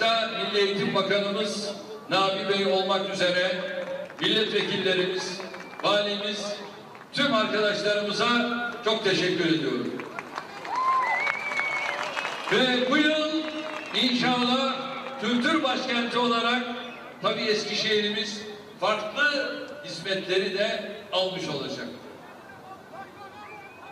Başta Milli Eğitim Bakanımız Nabi Bey olmak üzere milletvekillerimiz, valimiz, tüm arkadaşlarımıza çok teşekkür ediyorum. Ve bu yıl inşallah kültür başkenti olarak tabii Eskişehir'imiz farklı hizmetleri de almış olacak.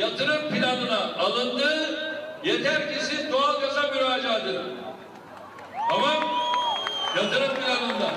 Yatırım planına alındı. Yeter ki siz doğalgaza müracaat edin. Tamam? Yatırım planında.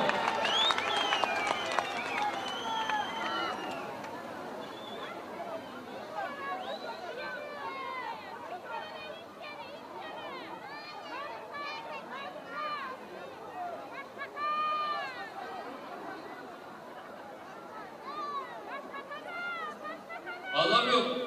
Anlamıyorum.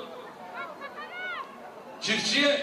Çiftçiye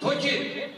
TOKİ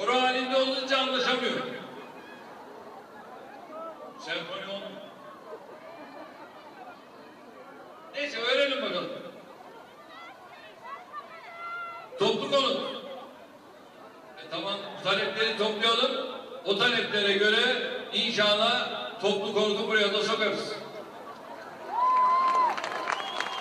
Koro halinde olunca anlaşamıyor. Senfoni olmuyor. Neyse öğrenin bakalım. Toplu konut. E tamam talepleri toplayalım. O taleplere göre inşallah toplu konutu buraya da sokarız.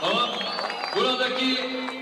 Tamam. Buradaki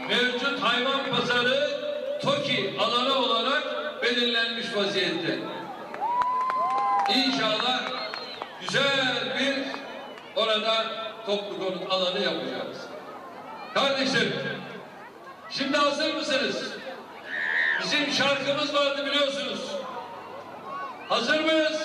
mevcut hayvan pazarı TOKİ alanı olarak belirlenmiş vaziyette. İnşallah güzel bir orada toplu konut alanı yapacağız. Kardeşlerim, şimdi hazır mısınız? Bizim şarkımız vardı biliyorsunuz. Hazır mıyız?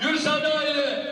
Gürsada ile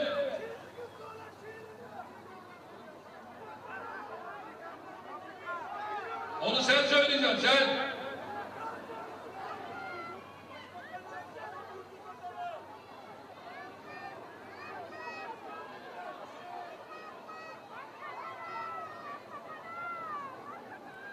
Onu sen söyleyeceksin sen.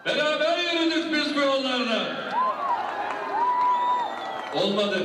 Beraber yürüdük biz bu yollarda. Olmadı.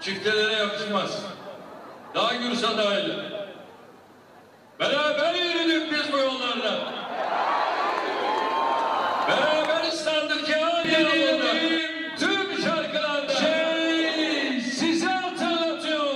Çiftelere yakışmaz. Daha Gürsada ile. Beraber yürüdük biz bu yollarda. Beraber ıslandık ya yanımda. Tüm şarkılarda şey size hatırlatıyor.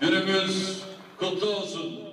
Günümüz kutlu olsun.